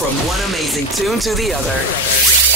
From one amazing tune to the other.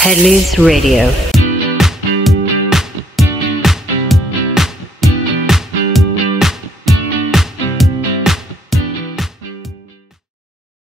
Headley's Radio.